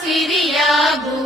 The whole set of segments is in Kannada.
ಸಿರಿಯಾಗು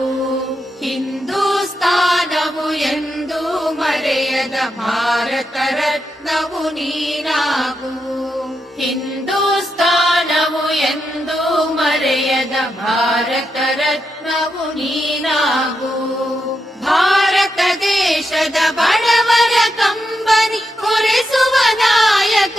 ಹಿಂದೂಸ್ತಾನವು ಎಂದು ಮರೆಯದ ಭಾರತ ರತ್ನವು ನೀನಾಗು. ಹಿಂದೂಸ್ತಾನವು ಎಂದು ಮರೆಯದ ಭಾರತ ರತ್ನವು ನೀನಾಗು. ಭಾರತ ದೇಶದ ಬಡವರ ಕಂಬನಿ ಕೊರೆಸುವ ನಾಯಕ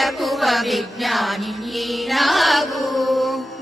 ಬೆಳಗುವ ವಿಜ್ಞಾನಿ ನೀನಾಗು.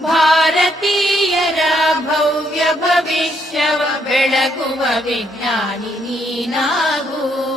ಭಾರತೀಯರ ಭವ್ಯ ಭವಿಷ್ಯವ ಬೆಳಗುವ ವಿಜ್ಞಾನಿ ನೀನಾಗು.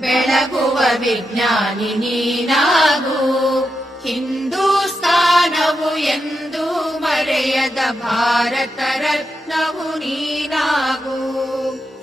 ಬೆಳಗುವ ವಿಜ್ಞಾನಿ ನೀನಾಗು. ಹಿಂದೂಸ್ತಾನವು ಎಂದು ಮರೆಯದ ಭಾರತ ರತ್ನವು ನೀನಾಗು.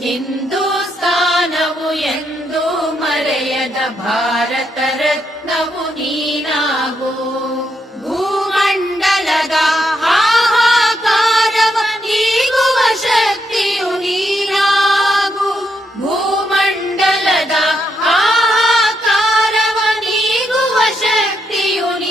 ಹಿಂದೂಸ್ತಾನವು भारत भूमण्डलदा भूमण्डलदाकारवीगु शक्तिु भूमण्डलदाकारव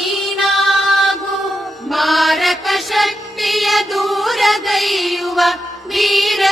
लक्तिनागु भारत शक्ति दूरदय वीर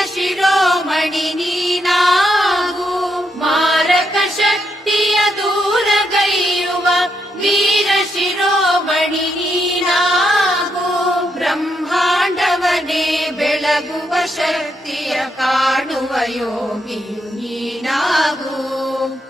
ಶಕ್ತಿಯ ಕಾಣುವ ಯೋಗಿಯು ನೀನಾಗು.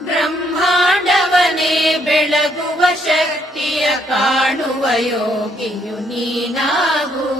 ಬ್ರಹ್ಮಾಂಡವನೇ ಬೆಳಗುವ ಶಕ್ತಿಯ ಕಾಣುವ ಯೋಗಿಯು ನೀನಾಗು.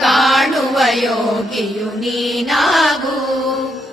ಕಾಣುವ ಯೋಗಿಯು ನೀನಾಗು.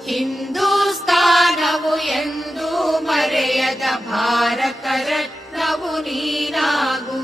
ಹಿಂದೂಸ್ತಾನವು ಎಂದು ಮರೆಯದ ಭಾರತ ರತ್ನವು ನೀನಾಗು.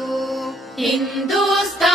ಹಿಂದೂಸ್ತಾನವು ಎಂದು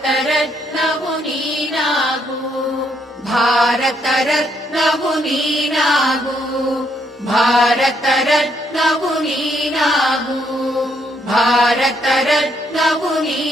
भारतरत्नमुनीनागु। भारतरत्नमुनीनागु। भारतरत्नमुनीनागु। भारतरत्नमुनी